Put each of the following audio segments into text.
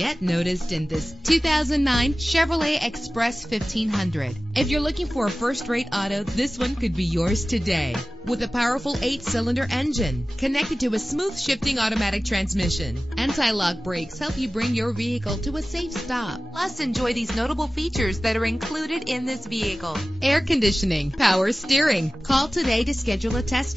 Get noticed in this 2009 Chevrolet Express 1500. If you're looking for a first-rate auto, this one could be yours today. With a powerful eight-cylinder engine connected to a smooth shifting automatic transmission, anti-lock brakes help you bring your vehicle to a safe stop. Plus, enjoy these notable features that are included in this vehicle: air conditioning, power steering. Call today to schedule a test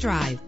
drive.